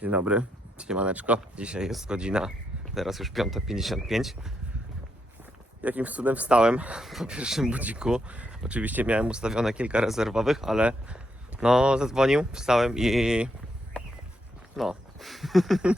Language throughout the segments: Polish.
Dzień dobry, siemaneczko. Dzisiaj jest godzina, teraz już 5.55. Jakimś cudem wstałem po pierwszym budziku. Oczywiście miałem ustawione kilka rezerwowych, ale no zadzwonił, wstałem i no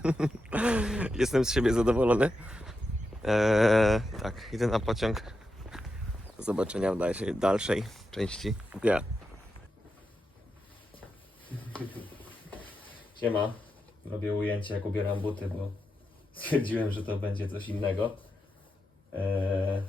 jestem z siebie zadowolony. Eee, tak, idę na pociąg. Do zobaczenia w dalszej, dalszej części dnia. Siema. Robię ujęcie jak ubieram buty, bo stwierdziłem, że to będzie coś innego. Eee,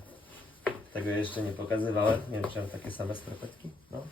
tego jeszcze nie pokazywałem. Nie wiem, czy mam takie same skarpetki. No.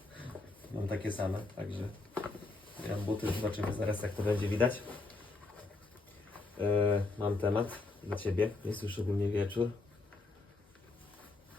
Mam takie same, także ubieram buty. Zobaczymy zaraz, jak to będzie widać. Eee, mam temat dla Ciebie. Jest już ogólnie wieczór.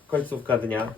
Końcówka dnia.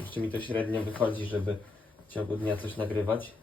Jeszcze mi to średnio wychodzi, żeby w ciągu dnia coś nagrywać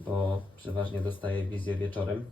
bo przeważnie dostaję wizję wieczorem,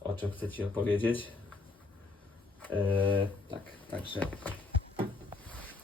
o czym chcę Ci opowiedzieć. Eee, tak, także.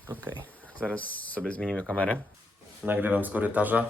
Okej, zaraz sobie zmienimy kamerę. Nagrywam z korytarza.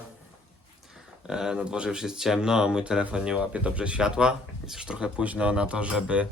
Eee, na dworze już jest ciemno, a mój telefon nie łapie dobrze światła. Jest już trochę późno na to, żeby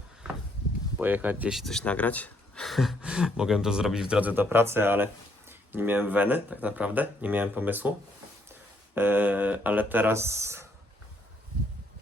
pojechać gdzieś i coś nagrać. Mogłem to zrobić w drodze do pracy, ale nie miałem weny tak naprawdę, nie miałem pomysłu. E, ale teraz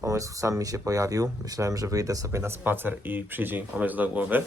pomysł sam mi się pojawił. Myślałem, że wyjdę sobie na spacer i przyjdzie mi pomysł do głowy.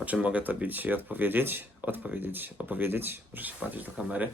O czym mogę Tobie dzisiaj odpowiedzieć? Odpowiedzieć, opowiedzieć. Muszę się patrzeć do kamery.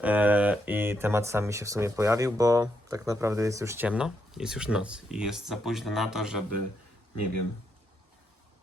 E, I temat sam mi się w sumie pojawił, bo tak naprawdę jest już ciemno, jest już noc i jest za późno na to, żeby, nie wiem,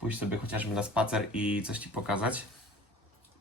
pójść sobie chociażby na spacer i coś Ci pokazać.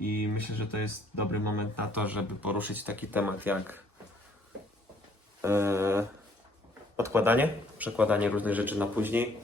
I myślę, że to jest dobry moment na to, żeby poruszyć taki temat jak e, odkładanie, przekładanie różnych rzeczy na później,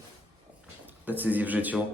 decyzji w życiu.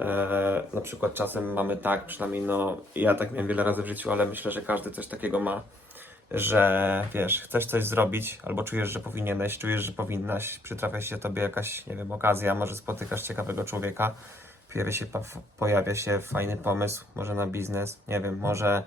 E, na przykład czasem mamy tak, przynajmniej no, ja tak miałem wiele razy w życiu, ale myślę, że każdy coś takiego ma, że wiesz, chcesz coś zrobić, albo czujesz, że powinieneś, czujesz, że powinnaś, przytrafia się tobie jakaś, nie wiem, okazja, może spotykasz ciekawego człowieka, pojawia się, pojawia się fajny pomysł, może na biznes, nie wiem, może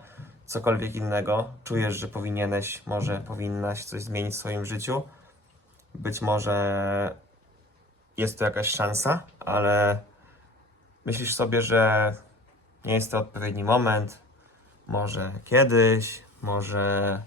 cokolwiek innego, czujesz, że powinieneś, może powinnaś coś zmienić w swoim życiu. Być może jest to jakaś szansa, ale myślisz sobie, że nie jest to odpowiedni moment, może kiedyś, może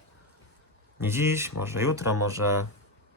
nie dziś, może jutro, może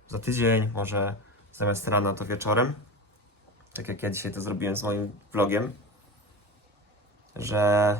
za tydzień, może zamiast rana to wieczorem tak jak ja dzisiaj to zrobiłem z moim vlogiem, że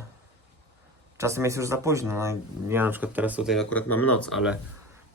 czasem jest już za późno. No, ja na przykład teraz tutaj akurat mam noc, ale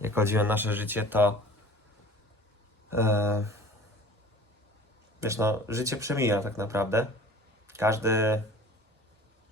jak chodzi o nasze życie, to e, wiesz, no, życie przemija tak naprawdę. Każdy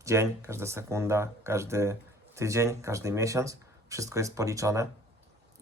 dzień, każda sekunda, każdy tydzień, każdy miesiąc, wszystko jest policzone.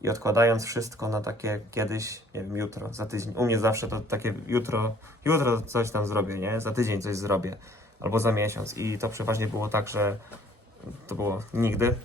I odkładając wszystko na takie kiedyś, nie wiem, jutro, za tydzień. U mnie zawsze to takie jutro, jutro coś tam zrobię, nie? Za tydzień coś zrobię. Albo za miesiąc. I to przeważnie było tak, że to było nigdy.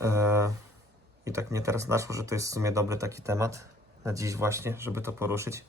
Eee, I tak mnie teraz naszło, że to jest w sumie dobry taki temat na dziś właśnie, żeby to poruszyć.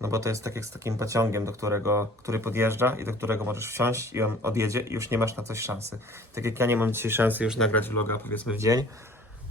No bo to jest tak jak z takim pociągiem, do którego, który podjeżdża i do którego możesz wsiąść i on odjedzie i już nie masz na coś szansy. Tak jak ja nie mam dzisiaj szansy już nagrać vloga powiedzmy w dzień,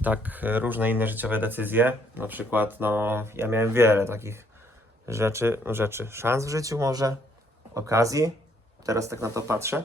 tak e, różne inne życiowe decyzje, na przykład no ja miałem wiele takich rzeczy, rzeczy, szans w życiu może, okazji, teraz tak na to patrzę,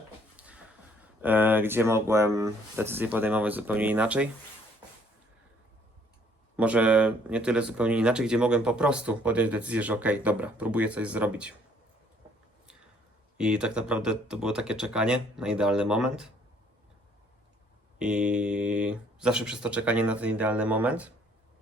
e, gdzie mogłem decyzje podejmować zupełnie inaczej. Może nie tyle zupełnie inaczej, gdzie mogłem po prostu podjąć decyzję, że okej, dobra, próbuję coś zrobić. I tak naprawdę to było takie czekanie na idealny moment. I zawsze przez to czekanie na ten idealny moment,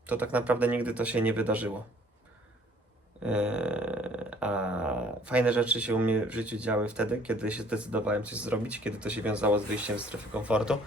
to tak naprawdę nigdy to się nie wydarzyło. Eee, A fajne rzeczy się u mnie w życiu działy wtedy, kiedy się zdecydowałem coś zrobić, kiedy to się wiązało z wyjściem z strefy komfortu,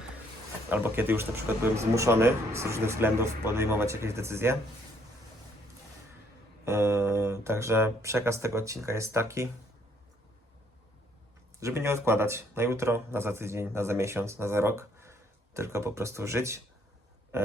albo kiedy już na przykład byłem zmuszony z różnych względów podejmować jakieś decyzje. Eee, Także przekaz tego odcinka jest taki, żeby nie odkładać na jutro, na za tydzień, na za miesiąc, na za rok, tylko po prostu żyć, eee,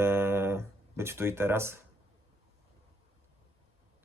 być tu i teraz.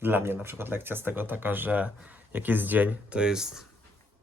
Dla mnie na przykład lekcja z tego taka, że jak jest dzień, to jest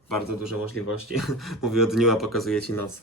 bardzo dużo możliwości. Mówię o dniu, a pokazuję Ci noc.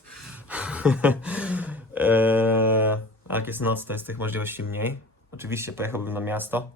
eee, jak jest noc, to jest tych możliwości mniej. Oczywiście pojechałbym na miasto.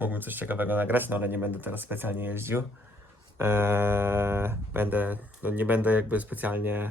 Mógłbym coś ciekawego nagrać, no ale nie będę teraz specjalnie jeździł. Eee, będę, no nie będę jakby specjalnie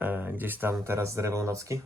e, gdzieś tam teraz zrywał nocki.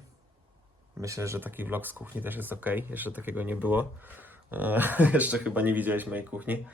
Myślę, że taki vlog z kuchni też jest ok. Jeszcze takiego nie było. E, jeszcze chyba nie widziałeś mojej kuchni.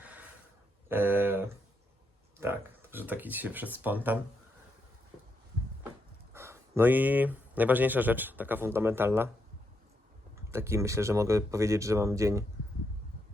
E, tak, że taki dzisiaj przed spontan. No i najważniejsza rzecz, taka fundamentalna. Taki myślę, że mogę powiedzieć, że mam dzień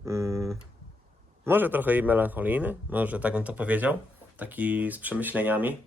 mm, może trochę i melancholijny, może tak bym to powiedział. Taki z przemyśleniami,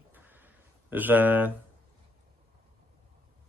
że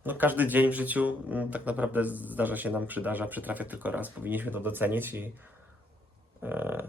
no każdy dzień w życiu mm, tak naprawdę zdarza się nam, przydarza, przytrafia tylko raz. Powinniśmy to docenić i e,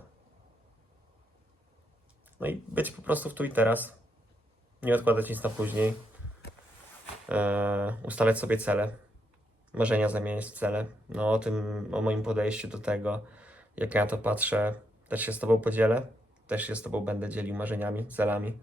no i być po prostu w tu i teraz. Nie odkładać nic na później. E, ustalać sobie cele. Marzenia zamieniać w cele. No o tym, o moim podejściu do tego, jak ja to patrzę, też się z Tobą podzielę. Też się z Tobą będę dzielił marzeniami, celami,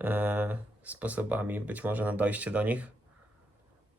e, sposobami być może na dojście do nich.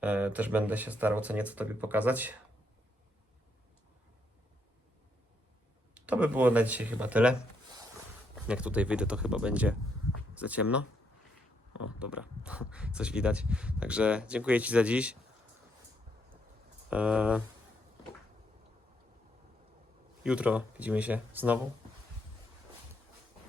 E, też będę się starał co nieco Tobie pokazać. To by było na dzisiaj chyba tyle. Jak tutaj wyjdę, to chyba będzie za ciemno. O, dobra, coś widać. Także dziękuję Ci za dziś. Eee, jutro widzimy się znowu.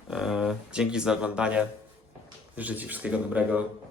Eee, dzięki za oglądanie. Życzę Ci wszystkiego dobrego.